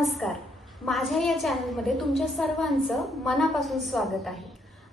नमस्कार. माझ्या या चॅनलमध्ये तुमच्या सर्वांचं मनापासून स्वागत आहे.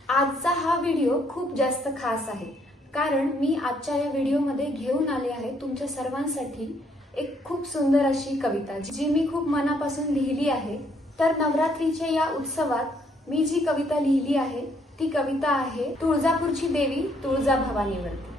आजचा हा व्हिडिओ खूप जास्त खास आहे. कारण मी आजच्या या व्हिडिओमध्ये घेऊन आले आहे तुमच्या सर्वांसाठी एक खूप सुंदर अशी कविता जी मी खूप मनापासून लिहिली आहे. तर नवरात्रीच्या या उत्सवात मी जी कविता लिहिली आहे ती कविता आहे तुळजापूरची देवी तुळजा भवानीवरती.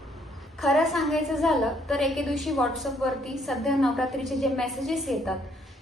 खरं सांगायचं झालं तर एके दिवशी व्हॉट्सअपवरती सध्या नवरात्रीचे जे मेसेजेस येतात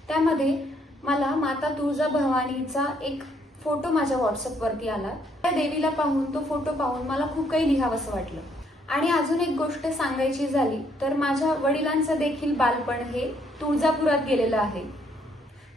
त्यामध्ये मला माता तुळजा भवानीचा एक फोटो माझ्या व्हॉट्सअपवरती आला. त्या देवीला पाहून तो फोटो पाहून मला खूप काही लिहावंसं वाटलं. आणि अजून एक गोष्ट सांगायची झाली तर माझ्या वडिलांचं देखील बालपण हे तुळजापुरात गेलेलं आहे.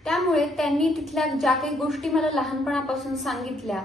त्यामुळे त्यांनी तिथल्या ज्या काही गोष्टी मला लहानपणापासून सांगितल्या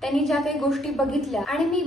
त्यांनी ज्या काही गोष्टी बघितल्या आणि मी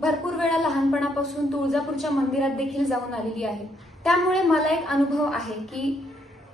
भरपूर वेळा लहानपणापासून तुळजापूरच्या मंदिरात देखील जाऊन आलेली आहे. त्यामुळे मला एक अनुभव आहे की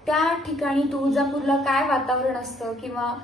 त्या ठिकाणी तुळजापूरला काय वातावरण असतं किंवा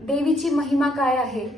देवीची महिमा काय आहे?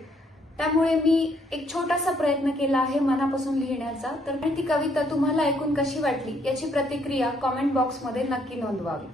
त्यामुळे मी एक छोटासा प्रयत्न केला आहे मनापासून लिहिण्याचा. तर ती कविता तुम्हाला ऐकून कशी वाटली याची प्रतिक्रिया कॉमेंट बॉक्समध्ये नक्की नोंदवावी.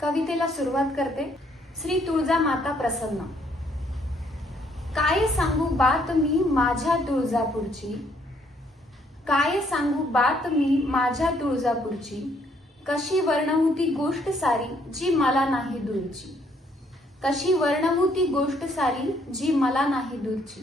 कवितेला सुरुवात करते. श्री तुळजा माता प्रसन्न. काय सांगू बात मी माझ्या तुळजापूरची? काय सांगू बात मी माझ्या तुळजापूरची? कशी वर्णवू ती गोष्ट सारी जी मला नाही दूरची? कशी वर्णवू ती गोष्ट सारी जी मला नाही दूरची?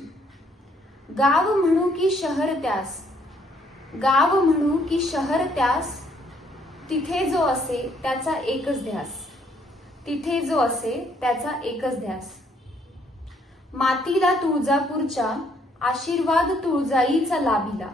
गाव म्हणू की शहर त्यास गाव म्हणू की शहर त्यास तिथे जो असे त्याचा एकच ध्यास तिथे जो असे त्याचा एकच ध्यास. मातीला तुळजापूरच्या आशीर्वाद तुळजाईचा लाभिला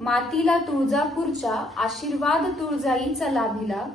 मातीला तुळजापूरच्या आशीर्वाद तुळजाईचा लाभिला.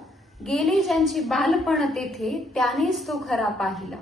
गेले ज्यांचे बालपण तेथे त्यानेच तो खरा पाहिला.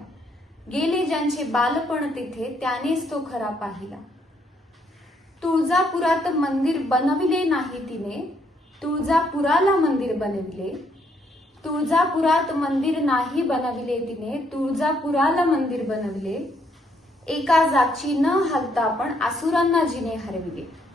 गेले ज्यांचे बालपण तेथे त्यानेच तो खरा पाहिला. तुळजापुरात मंदिर बनविले नाही तिने तुळजापुराला मंदिर बनविले. तुळजापुरात मंदिर नाही बनविले तिने तुळजापुराला मंदिर बनविले. एका जागची न हलता पण आसुरांना जिने हरविले.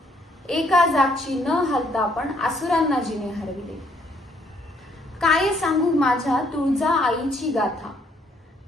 एका जागची न हलता पण आसुरांना जिने हरविले. काय सांगू माझ्या तुळजा आईची गाथा?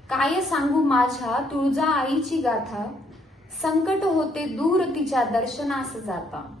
काय सांगू माझ्या तुळजा आईची गाथा? संकट होते दूर तिच्या दर्शनास जाता.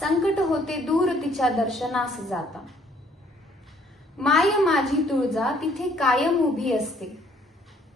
संकट होते दूर तिच्या दर्शनास जाता. माय माझी तुळजा तिथे कायम उभी असते.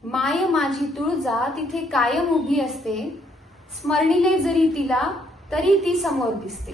माय माझी तुळजा तिथे कायम उभी असते. स्मरणिले जरी तिला तरी ती समोर दिसते.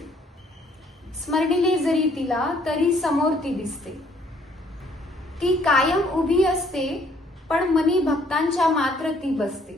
स्मरणिले जरी तिला तरी समोर ती दिसते. ती कायम उभी असते पण मनी भक्तांच्या मात्र ती बसते.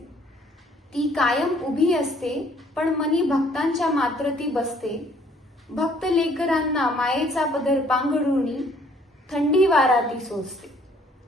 ती कायम उभी असते पण मनी भक्तांच्या मात्र ती बसते. भक्त लेकरांना मायेचा पदर पांघरुणी थंडी वारा ती सोसते.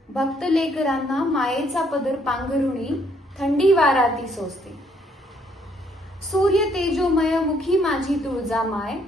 भक्त लेकरांना मायेचा पदर पांघरुणी थंडी वारा ती सोसते. सूर्य तेजोमय मुखी माझी तुळजा माय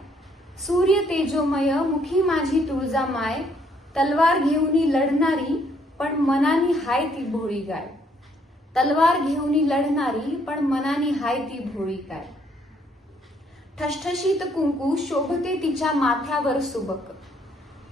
सूर्य तेजोमय मुखी माझी तुळजा माय तलवार घेऊनी लढणारी पण मनानी हाय ती भोळी गाय. तलवार घेऊनी लढणारी पण मनानी हाय ती भोळी गाय. ठष्ठशीत कुंकू शोभते तिच्या माथ्यावर सुबक.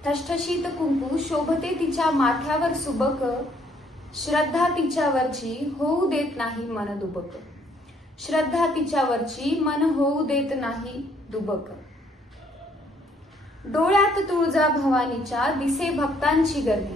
ठष्ठशीत कुंकू शोभते तिच्या माथ्यावर सुबक. श्रद्धा तिच्यावरची होऊ देत नाही मन दुबक. श्रद्धा तिच्यावरची मन होऊ देत नाही दुबक. डोळ्यात तुळजा भवानीच्या दिसे भक्तांची गर्दी.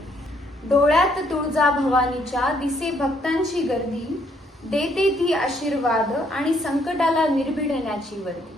डोळ्यात तुळजा भवानीच्या दिसे भक्तांची गर्दी. देते ती आशीर्वाद आणि संकटाला निर्भिडण्याची वर्दी.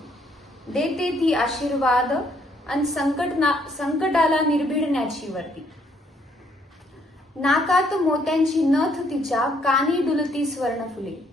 देते ती आशीर्वाद आणि संकट संकटाला निर्भिडण्याची वर्दी. नाकात मोत्यांची नथ तिच्या कानी डुलती स्वर्ण फुले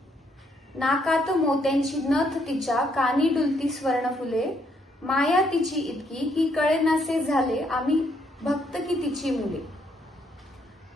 नाकात मोत्यांची नथ तिच्या कानी डुलती स्वर्ण फुले माया तिची इतकी की कळेनासे झाले आम्ही भक्त की तिची मुले.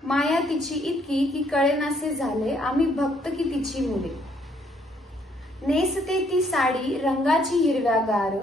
माया तिची इतकी की कळेनासे झाले आम्ही भक्त की तिची मुले. नेसते ती साडी रंगाची हिरव्यागार.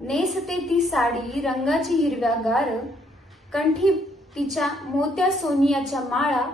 नेसते ती साडी रंगाची हिरव्यागार. कंठी तिच्या मोत्या सोनियाच्या माळा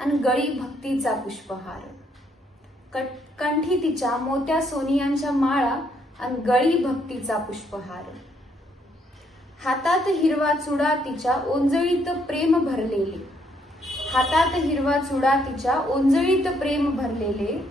आणि गळी भक्तीचा पुष्पहार. कंठी तिच्या मोत्या सोनियांच्या माळा आणि गळी भक्तीचा पुष्पहार. हातात हिरवा चुडा तिच्या ओंजळीत प्रेम भरलेले. हातात हिरवा चुडा तिच्या ओंजळीत प्रेम भरलेले.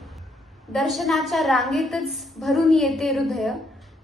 दर्शनाच्या रांगेतच भरून येते हृदय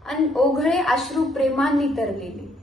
आणि ओघळे अश्रू प्रेमांनी तरलेले.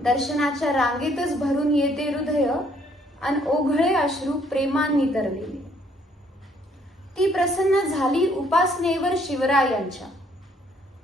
दर्शनाच्या रांगेतच भरून येते हृदय आणि ओघळे अश्रू प्रेमांनी तरलेले. ती प्रसन्न झाली उपासनेवर शिवरायांच्या.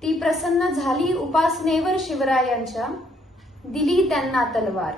ती प्रसन्न झाली उपासनेवर शिवरायांच्या. दिली त्यांना तलवार.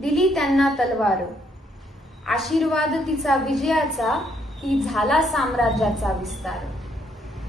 दिली त्यांना तलवार. आशीर्वाद तिचा विजयाचा की झाला साम्राज्याचा विस्तार.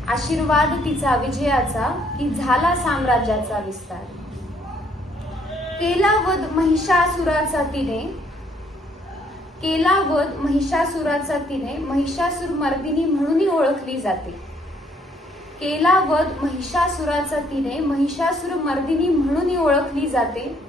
आशीर्वाद तिचा विजयाचा की झाला साम्राज्याचा विस्तार. केला वध महिषासुराचा तिने केला वध महिषासुराचा तिने महिषासुर मर्दिनी म्हणूनही ओळखली जाते. केला वध महिषासुराचा तिने महिषासुर मर्दिनी म्हणूनही ओळखली जाते.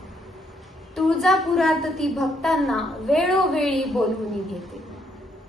तुळजापुरात ती भक्तांना वेळोवेळी बोलवून घेते.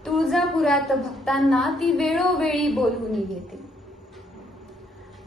तुळजापुरात भक्तांना ती वेळोवेळी बोलवून घेते.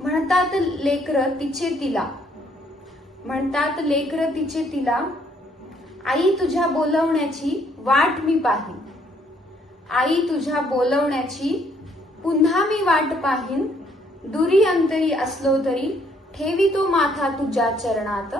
म्हणतात लेकर तिचे तिला. म्हणतात लेकर तिचे तिला आई तुझ्या बोलवण्याची वाट मी पाहीन. आई तुझ्या बोलवण्याची पुन्हा मी वाट पाहीन. दुरी अंतरी असलो तरी ठेवी तो माथा तुझ्या चरणात.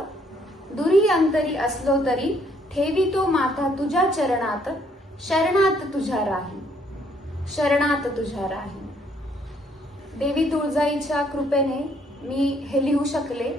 दुरी अंतरी असलो तरी ठेवी तो माथा तुझ्या चरणात. शरणात तुझ्या राही शरणात तुझ्या राही देवी तुळजाईच्या कृपेने मी हे लिहू शकले.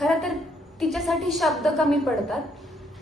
खरं तर तिच्यासाठी शब्द कमी पडतात.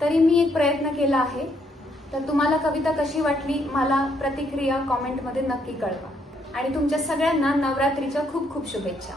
तरी मी एक प्रयत्न केला आहे. तर तुम्हाला कविता कशी वाटली मला प्रतिक्रिया कॉमेंटमध्ये नक्की कळवा. आणि तुमच्या सगळ्यांना नवरात्रीच्या खूप खूप शुभेच्छा.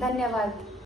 धन्यवाद.